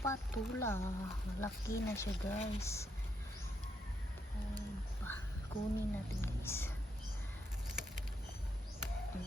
patula. Malaki na siya guys. Ayun pa. Kunin natin guys.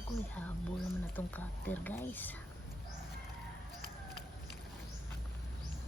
Uy, habol naman na tong cutter guys.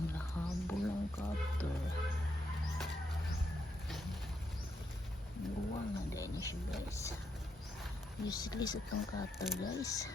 Nahabol ang cutter. Buwang na din siya guys. Useless itong cutter guys.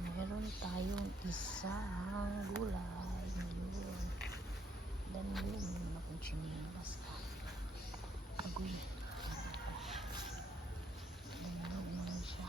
Meron tayong isang gulay. Yun. Dan yun, akong chinilas. Agoy. Dan yun naman siya.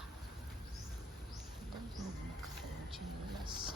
Dan yun, akong chinilas.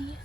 Tabi.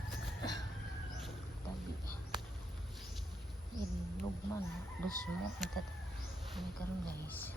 Ilog man. Gusto mo. Itat. Ini karon guys.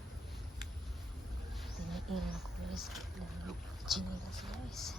Tiniil ko guys. Lalog. Chinilas guys.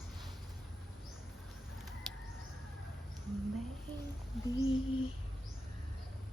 Baby.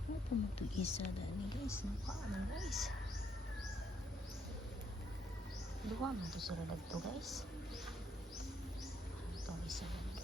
Ano mo ito isa dani guys? Napa man guys. Duha man to sila dagto guys. Ito isa dani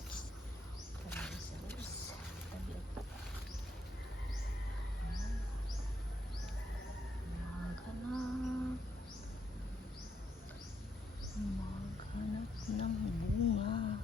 Maghanap ng bunga.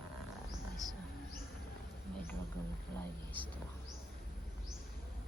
Ah, may dragonfly guys to.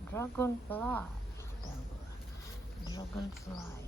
Dragonfly. Dragonfly.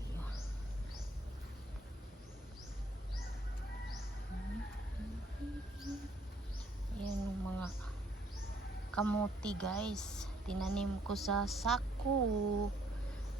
Yan yung mga kamuti guys tinanim ko sa sako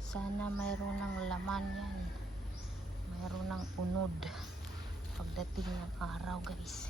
sana mayroon ng laman yan mayroon ng unod. Pagdating ng araw guys.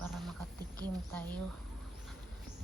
Para makatikim tayo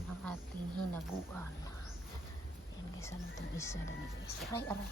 ng ating hinaguan. Yan guys ano itong isa na guys? Aray aray.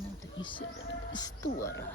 Ano itong isa na guys? Tuwara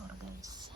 or guys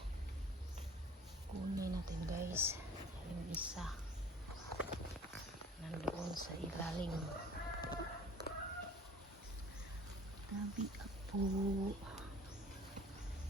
kunin natin guys yung isa. Nandoon sa ilalim apo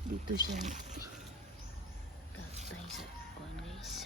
dito siya. Katay sa kuan guys.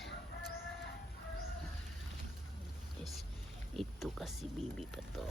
Yes, ito kasi bibi pa to